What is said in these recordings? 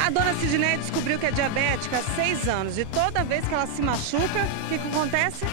A dona Sidney descobriu que é diabética há seis anos e toda vez que ela se machuca, o que, que acontece?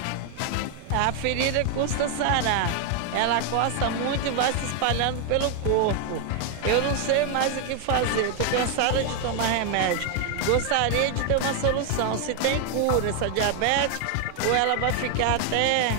A ferida custa sarar. Ela coça muito e vai se espalhando pelo corpo. Eu não sei mais o que fazer. Estou cansada de tomar remédio. Gostaria de ter uma solução. Se tem cura essa diabetes ou ela vai ficar até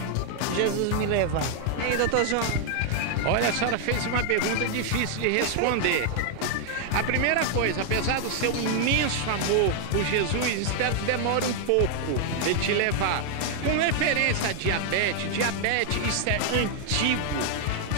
Jesus me levar. E aí, doutor João? Olha, a senhora fez uma pergunta difícil de responder. A primeira coisa, apesar do seu imenso amor por Jesus, espero que demore um pouco de te levar. Com referência a diabetes, diabetes isso é antigo.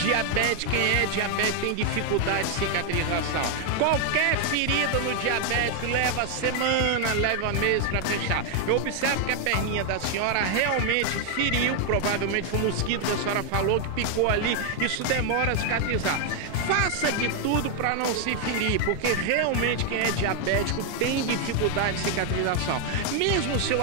Diabetes, quem é diabético tem dificuldade de cicatrização. Qualquer ferida no diabetes leva semana, leva meses para fechar. Eu observo que a perninha da senhora realmente feriu, provavelmente foi um mosquito que a senhora falou que picou ali, isso demora a cicatrizar faça de tudo para não se ferir, porque realmente quem é diabético tem dificuldade de cicatrização. Mesmo o seu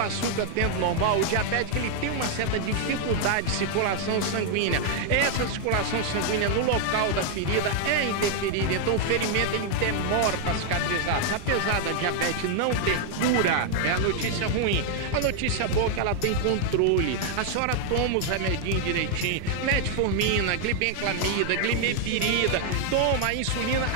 açúcar tendo normal, o diabético ele tem uma certa dificuldade de circulação sanguínea. Essa circulação sanguínea no local da ferida é interferida, então o ferimento ele demora para cicatrizar. Apesar da diabetes não ter cura, é a notícia ruim. A notícia boa é que ela tem controle. A senhora toma os remedinhos direitinho, metformina, glibenclamida, glimepirida, toma a insulina,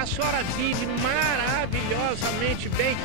a senhora vive maravilhosamente bem,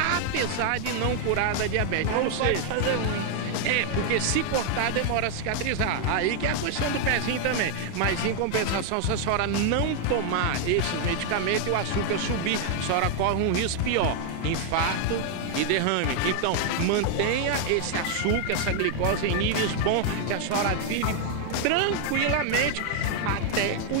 apesar de não curar da diabetes. Não Ou seja, fazer muito. É, porque se cortar demora a cicatrizar. Aí que é a questão do pezinho também. Mas em compensação, se a senhora não tomar esses medicamentos e o açúcar subir, a senhora corre um risco pior: infarto e derrame. Então, mantenha esse açúcar, essa glicose em níveis bons, que a senhora vive tranquilamente até o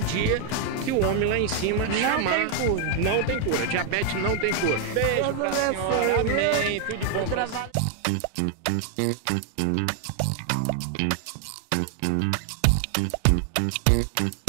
dia que o homem lá em cima não chamar. Não tem cura. Não tem cura. Diabetes não tem cura. Beijo Deus pra senhora. Amém. Tudo de bom pra Thank